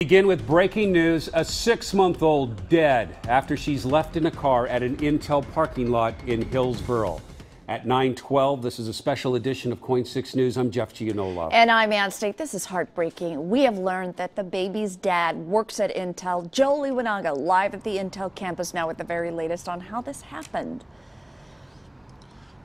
Begin with breaking news. A six month old dead after she's left in a car at an Intel parking lot in Hillsboro. At 912, this is a special edition of KOIN 6 News. I'm Jeff Gianola. And I'm Ann State. This is heartbreaking. We have learned that the baby's dad works at Intel. Joel Iwanaga live at the Intel campus now with the very latest on how this happened.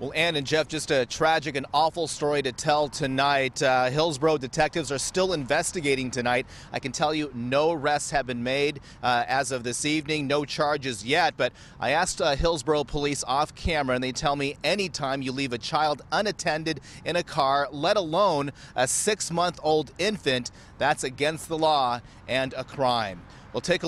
Well, Ann and Jeff, just a tragic and awful story to tell tonight. Uh, Hillsboro detectives are still investigating tonight. I can tell you no arrests have been made uh, as of this evening, no charges yet. But I asked uh, Hillsboro police off camera, and they tell me anytime you leave a child unattended in a car, let alone a six month old infant, that's against the law and a crime. We'll take a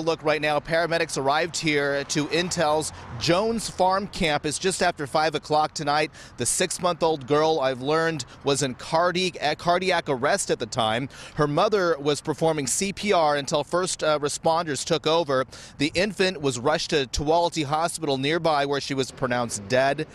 look right now. Paramedics arrived here to Intel's Jones Farm campus just after 5 o'clock tonight. The six month old girl, I've learned, was in cardiac, cardiac arrest at the time. Her mother was performing CPR until first uh, responders took over. The infant was rushed to Tuality Hospital nearby where she was pronounced dead.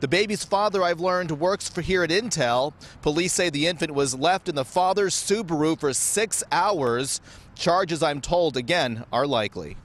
The baby's father, I've learned, works for here at Intel. Police say the infant was left in the father's Subaru for six hours. Charges, I'm told, again, are likely.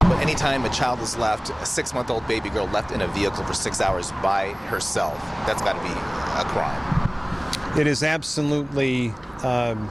But anytime a child is left, a six month old baby girl left in a vehicle for six hours by herself, that's got to be a crime. It is absolutely, um,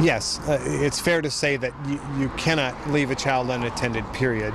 yes, uh, it's fair to say that you, you cannot leave a child unattended, period.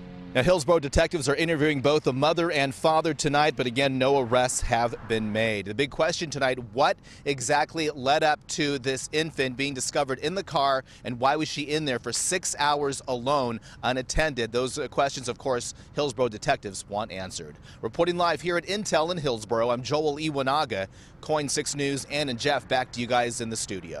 Now, Hillsboro detectives are interviewing both the mother and father tonight, but again, no arrests have been made. The big question tonight what exactly led up to this infant being discovered in the car, and why was she in there for six hours alone, unattended? Those uh, questions, of course, Hillsboro detectives want answered. Reporting live here at Intel in Hillsboro, I'm Joel Iwanaga, KOIN 6 News, Ann and Jeff, back to you guys in the studio.